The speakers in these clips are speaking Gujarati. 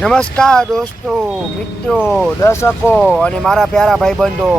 નમસ્કાર દોસ્તો, મિત્રો, દર્શકો અને મારા પ્યારા ભાઈબંધો.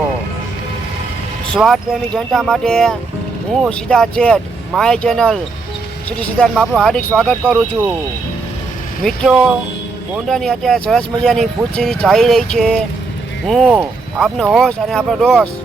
સ્વાદ પ્રેમી જનતા માટે હું સિદ્ધાર્થ શેઠ માય ચેનલ શ્રી સિદ્ધાર્થમાં આપણું હાર્દિક સ્વાગત કરું છું. મિત્રો ગોંડાની અત્યારે સરસ મજાની ફૂડ સિરીઝ ચાલી રહી છે. હું, આપનો હોસ્ટ અને આપણો દોસ્ત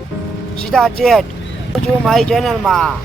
સિદ્ધાર્થ શેઠ છું મારી ચેનલમાં.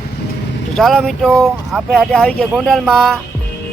તો ચાલો મિત્રો, આપણે આજે આવી ગયા ગોંડલમાં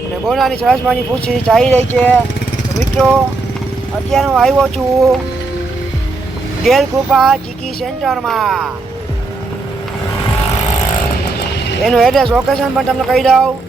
અને ગોંડાની સરસ મજાની ફૂડ સિરીઝ ચાલી રહી છે. મિત્રો, અત્યારે હું આવ્યો છું ગેલકુપા ચીકી સેન્ટરમાં. એનું એડ્રેસ લોકેશન પણ તમને કહી દઉં.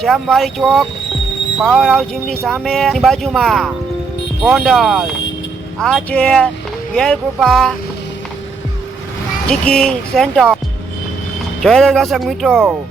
શ્યામવાળી ચોક, પાવર હાઉસ જીમની સામે બાજુમાં. ગોંડલ. આ છે ગેલકુપા ચીકી સેન્ટર. જોઈ દર્શક મિત્રો.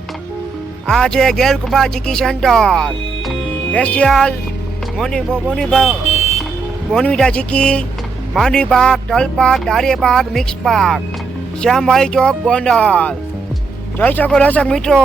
આ છે ગેલકૃપા ચીકી સેન્ટર. સ્પેશિયલ મોની મોની બોનવીટા ચીકી માંડવી પાક તલ પાક દારે પાક મિક્સ પાક. શ્યામભાઈ ચોક ગોંડલ. જોઈ શકો દર્શક મિત્રો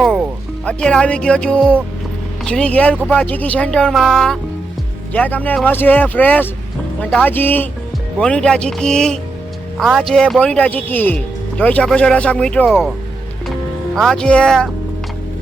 અત્યારે આવી ગયો છું શ્રી ગેલ કૃપા ચીકી સેન્ટરમાં. જ્યાં તમને મળશે ફ્રેશ અને તાજી બોનીટા ચીકી. આ છે બોનીટા ચીકી. જોઈ શકો છો દર્શક મિત્રો. આ છે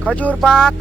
ખજૂર પાક.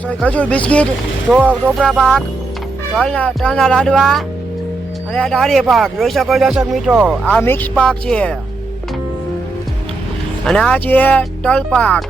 sorry, ખજૂર બિસ્કિટ ટોપરા પાક. તલના તલના લાડવા અને આ દાળી પાક. જોઈ શકો દર્શક મિત્રો, આ મિક્સ પાક છે. અને આ છે તલ પાક.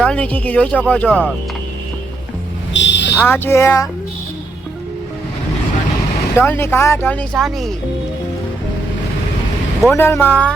તલની ચીકી જોઈ શકો છો. આ છે તલની કાયા તલની સાની. ગોંડલમાં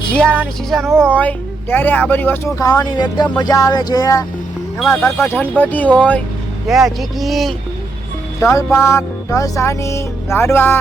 શિયાળાની સિઝન હોય, ત્યારે આ બધી વસ્તુ ખાવાની એકદમ મજા આવે છે. એમાં કરકર ઠંડ પડતી હોય ત્યારે ચીકી તલ પાક સાની લાડવા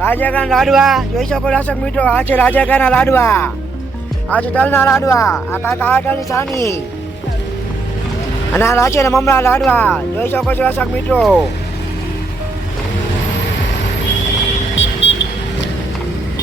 રાજાગા લાડવા. જોઈ શકો દર્શક મિત્રો, આ છે રાજાગાના લાડવા. આ છે તલના લાડવા. આ કાકા આ તલની સાની. અને આ રાચે ને મમરા લાડવા. જોઈ શકો છો દર્શક મિત્રો.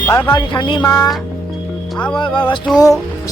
બરફાની ઠંડીમાં આ વસ્તુ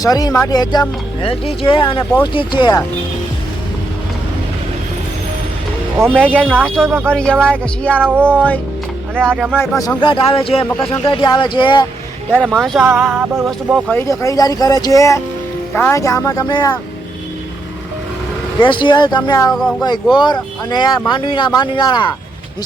શરીર માટે એકદમ હેલ્ધી છે અને પૌષ્ટિક છે. અમે જેમ નાસ્તો પણ કરી જવાય કે શિયાળો હોય, અને આજે હમણાં પણ સંકટ આવે છે, મકર સંક્રાંતિ આવે છે, ત્યારે માણસો આ બધી વસ્તુ બહુ ખરીદ ખરીદારી કરે છે. કારણ કે આમાં તમને સ્પેશિયલ તમને ગોળ અને માંડવીના માંડવીના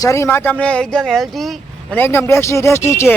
શરીરમાં તમને એકદમ હેલ્ધી અને એકદમ ટેસ્ટી ટેસ્ટી છે.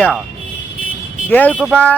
ગેલ કૃપા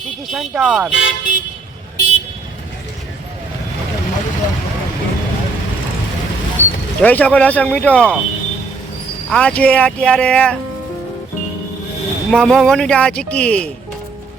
સિટી સેન્ટર જોઈ શકો દર્શક મિત્રો. આ છે અત્યારે મનુજા ચીકી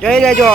જોઈ લેજો.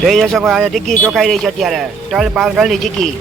જોઈ શકો આ ટીકી ચોખાઈ રહી છે અત્યારે. ટલ પાક ટલની ચીકી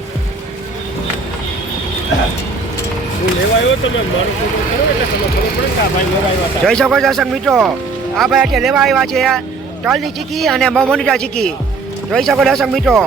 જોઈ શકો દર્શક મિત્રો, આ ભાઈ અત્યારે લેવા આવ્યા છે ટલની ચીકી અને મોનિટા ચીકી જોઈ શકો દર્શક મિત્રો.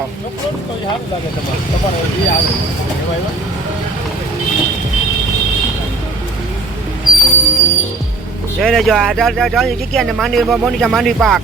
જોઈ લેજો આ તલ- ચીકી અને માંડવી મોનિટા માંડવી પાક.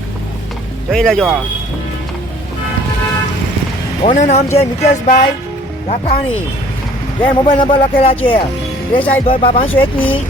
જોઈ લેજો. ઓનું નામ છે નિકેશભાઈ લાખાણી. જે મોબાઈલ નંબર લખેલા છે. ત્રેસાઠ પાંચસો એકવીસ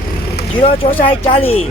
જીરો ચોસાઠ ચાલીસ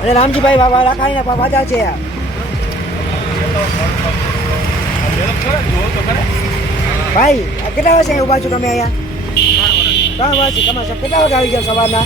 અને રામજીભાઈ બાબા લાખાણીના વાજા છે. ભાઈ કેટલા વાગે ઊભા છો તમે અહીંયા? ત્રણ વાગે તમે કેટલા વાગે આવી જાવ સવારના?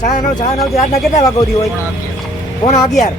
સાડા નવ સાડા નવ રાતના કેટલા વાગે સુધી હોય? પોણા અગિયાર.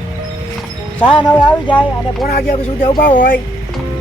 સાડા નવ આવી જાય અને પોણા અગિયાર સુધી ઊભા હોય.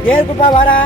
ઘેર કૃપા વાળા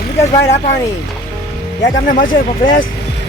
અમિતેશભાઈ રાખાણી ત્યાં તમને મળશે ફ્રેશ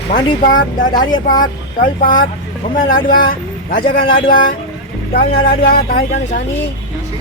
માંડવી પાક, દા- દાળિયા પાક, તલ પાક મમરા લાડવા રાજાગા લાડવા તલના લાડવા કાળીટાની સાની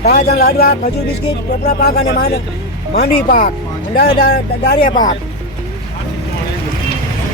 કાળીટા લાડવા, ખજૂર બિસ્કિટ ટોપરા પાક અને માંડ- માંડવી પાક અને દા- દા- દાળિયા પાક.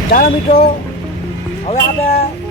ચાલો મિત્રો, હવે આપણે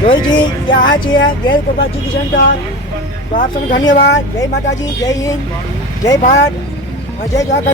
જોઈજી કે આ છે ગેલ કૃપા ચીકી સેન્ટર તો આપ સૌને ધન્યવાદ. જય માતાજી જય હિન્દ જય ભારત જય દ્વારકા